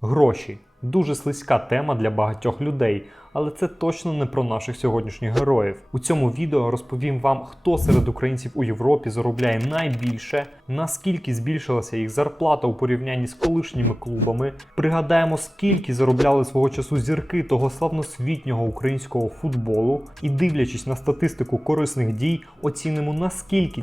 Гроші. Дуже слизька тема для багатьох людей, але це точно не про наших сьогоднішніх героїв. У цьому відео розповім вам, хто серед українців у Європі заробляє найбільше, наскільки збільшилася їх зарплата у порівнянні з колишніми клубами. Пригадаємо, скільки заробляли свого часу зірки того славносвітнього українського футболу, і дивлячись на статистику корисних дій, оцінимо наскільки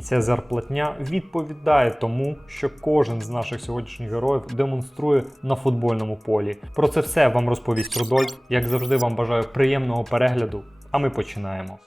ця зарплатня відповідає тому, що кожен з наших сьогоднішніх героїв демонструє на футбольному полі. Про це все вам розповість Рудольф. Як завжди, вам бажаю приємного перегляду. А ми починаємо.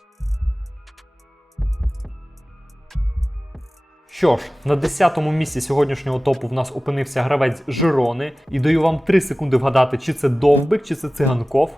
Що ж, на 10-му місці сьогоднішнього топу в нас опинився гравець Жирони. І даю вам 3 секунди вгадати, чи це Довбик, чи це Циганков.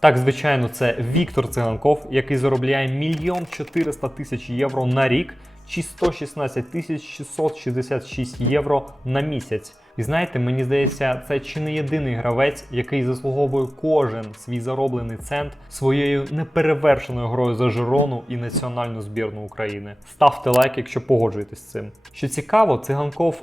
Так, звичайно, це Віктор Циганков, який заробляє 1 400 тисяч євро на рік чи 116 тисяч 666 євро на місяць. І знаєте, мені здається, це чи не єдиний гравець, який заслуговує кожен свій зароблений цент своєю неперевершеною грою за Жирону і національну збірну України. Ставте лайк, якщо погоджуєтесь з цим. Що цікаво, циганков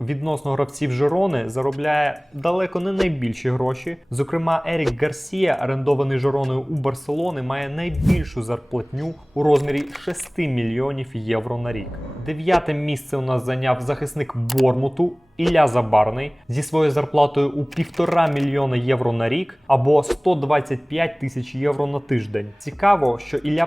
відносно гравців Жирони заробляє далеко не найбільші гроші. Зокрема, Ерік Гарсія, орендований Жироною у Барселони, має найбільшу зарплатню у розмірі 6 мільйонів євро на рік. Дев'яте місце у нас зайняв захисник Бормуту. Ілля Забарний зі своєю зарплатою у півтора мільйона євро на рік або 125 тисяч євро на тиждень. Цікаво, що Ілля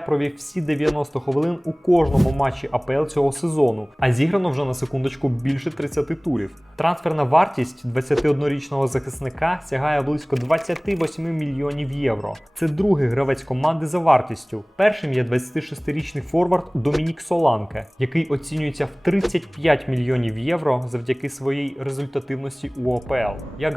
провів всі 90 хвилин у кожному матчі АПЛ цього сезону, а зіграно вже на секундочку більше 30 турів. Трансферна вартість 21-річного захисника сягає близько 28 мільйонів євро. Це другий гравець команди за вартістю. Першим є 26-річний форвард Домінік Соланке, який оцінюється в 35 мільйонів євро завдяки своїй результативності у ОПЛ. Як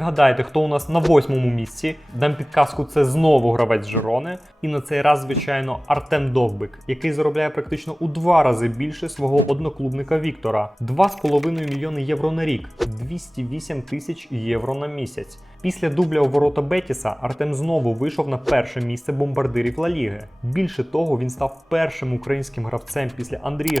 гадаєте, хто у нас на восьмому місці? Дам підказку, це знову гравець Жирони. І на цей раз, звичайно, Артем Довбик, який заробляє практично у два рази більше свого одноклубника Віктора 2,5 мільйони євро на рік, 208 тисяч євро на місяць. Після дубля у ворота Бетіса Артем знову вийшов на перше місце бомбардирів Ла Ліги. Більше того, він став першим українським гравцем після Андрія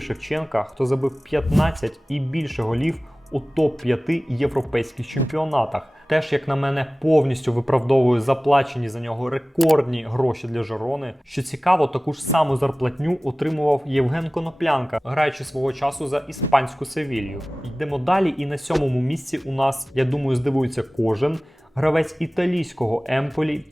Шевченка, хто забив 15 і більше голів у топ-5 європейських чемпіонатах. Теж, як на мене, повністю виправдовує заплачені за нього рекордні гроші для Жерони. Що цікаво, таку ж саму зарплатню отримував Євген Коноплянка, граючи свого часу за іспанську Севілью. Йдемо далі, і на сьомому місці у нас, я думаю, здивується кожен. Гравець італійського Емполі,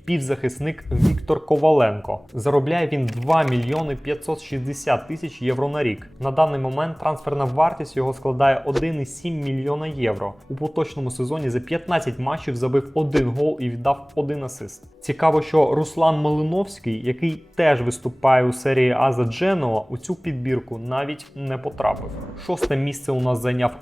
півзахисник Віктор Коваленко. Заробляє він 2 мільйони 560 тисяч євро на рік. На даний момент трансферна вартість його складає 1,7 мільйона євро. У поточному сезоні за 15 матчів забив один гол і віддав один асист. Цікаво, що Руслан Малиновський, який теж виступає у серії А за Дженоа, у цю підбірку навіть не потрапив. Шосте місце у нас зайняв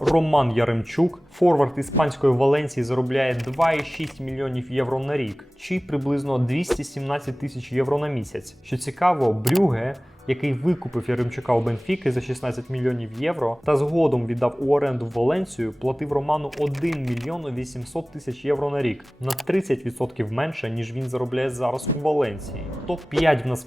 Роман Яремчук. Форвард іспанської Валенції заробляє 2,6 мільйонів євро на рік, чи приблизно 217 тисяч євро на місяць. Що цікаво, Брюге який викупив Яремчука у Бенфіки за 16 мільйонів євро та згодом віддав у оренду в Валенцію, платив Роману 1 мільйон 800 тисяч євро на рік на 30% менше, ніж він заробляє зараз у Валенції. Топ-5 в нас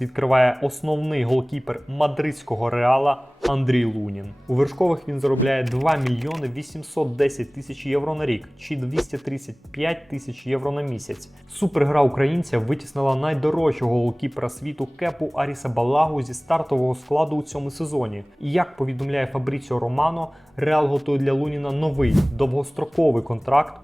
відкриває основний голкіпер мадридського реала Андрій Лунін. У вершкових він заробляє 2 мільйони 810 тисяч євро на рік чи 235 тисяч євро на місяць. Супергра українця витіснила найдорожчого голкіпера світу Кепу Аріса Балагу зі стартового складу у цьому сезоні. І як повідомляє Фабріціо Романо, Реал готує для Луніна новий довгостроковий контракт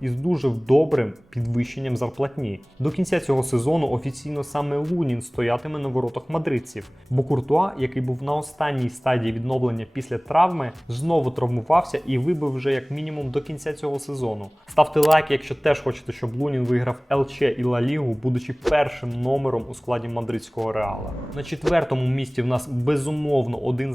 із дуже добрим підвищенням зарплатні. До кінця цього сезону офіційно саме Лунін стоятиме на воротах мадридців, бо Куртуа, який був на останній стадії відновлення після травми, знову травмувався і вибив вже як мінімум до кінця цього сезону. Ставте лайк, якщо теж хочете, щоб Лунін виграв ЛЧ і Ла Лігу, будучи першим номером у складі мадридського реала. На четвертому місці в нас безумовно один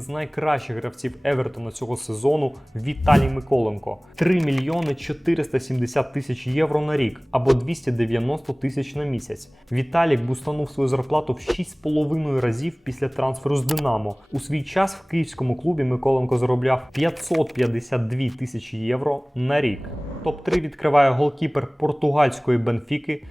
з найкращих гравців Евертона цього сезону Віталій Миколенко. 3 мільйони 470 тисяч євро на рік або 290 тисяч на місяць. Віталік бустанув свою зарплату в 6,5 разів після трансферу з Динамо. У свій час в київському клубі Миколенко заробляв 552 тисячі євро на рік. Топ-3 відкриває голкіпер португальської Бенфіки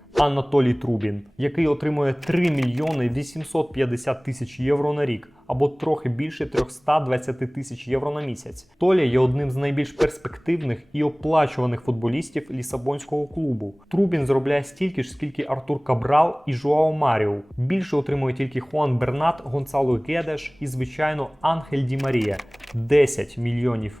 Анатолій Трубін, який отримує 3 мільйони 850 тисяч євро на рік або трохи більше 320 тисяч євро на місяць. Толя є одним з найбільш перспективних і оплачуваних футболістів лісабонського клубу. Трубін заробляє стільки ж, скільки Артур Кабрал і Жуао Маріо. Більше отримує тільки Хуан Бернат, Гонсало Гедеш і, звичайно, Анхель Ді Марія. 10 мільйонів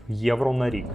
євро на рік.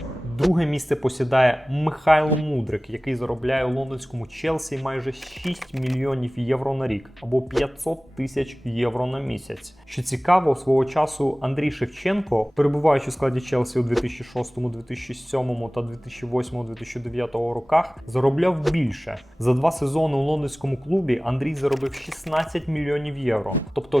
Друге місце посідає Михайло Мудрик, який заробляє у лондонському Челсі майже 6 мільйонів євро на рік або 500 тисяч євро на місяць. Що цікаво, свого часу Андрій Шевченко, перебуваючи у складі Челсі у 2006, 2007 та 2008-2009 роках, заробляв більше. За два сезони у лондонському клубі Андрій заробив 16 мільйонів євро, тобто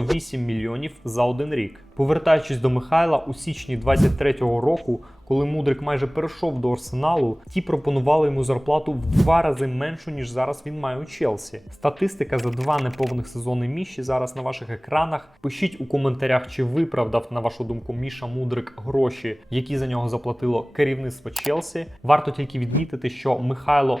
8 мільйонів за один рік. Повертаючись до Михайла у січні 23-го року, коли Мудрик майже перейшов до Арсеналу, ті пропонували йому зарплату в два рази меншу, ніж зараз він має у Челсі. Статистика за два неповних сезони Міші зараз на ваших екранах. Пишіть у коментарях, чи виправдав, на вашу думку, Міша Мудрик гроші, які за нього заплатило керівництво Челсі. Варто тільки відмітити, що Михайло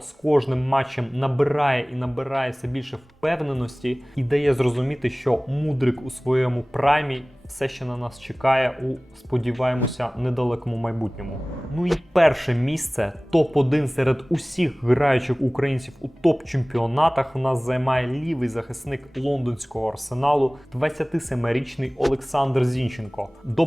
з кожним матчем набирає і набирає все більше впевненості і дає зрозуміти, що Мудрик у своєму праймі все ще на нас чекає у сподіваємося недалекому майбутньому. Ну і перше місце топ-1 серед усіх граючих українців у топ-чемпіонатах. У нас займає лівий захисник лондонського арсеналу, 27-річний Олександр Зінченко. До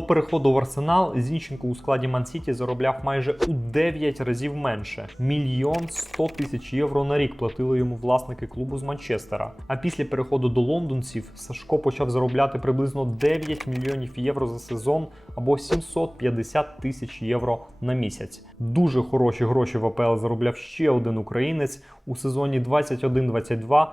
переходу в арсенал Зінченко у складі Ман-Сіті заробляв майже у 9 разів менше мільйон 100 тисяч євро на рік платили йому власники клубу з Манчестера. А після переходу до лондонців Сашко почав заробляти приблизно 9 мільйонів євро за сезон або 750 тисяч євро на місяць. Дуже хороші гроші в АПЛ заробляв ще один українець у сезоні 21-22.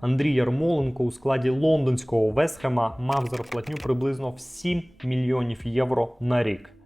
Андрій Ярмоленко у складі лондонського Вестхема мав зарплатню приблизно в 7 мільйонів євро на рік.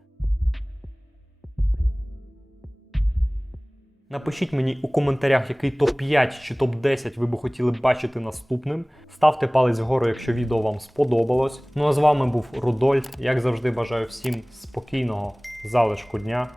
Напишіть мені у коментарях, який топ-5 чи топ-10 ви би хотіли бачити наступним. Ставте палець вгору, якщо відео вам сподобалось. Ну а з вами був Рудольд. Як завжди, бажаю всім спокійного залишку дня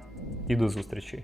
і до зустрічі.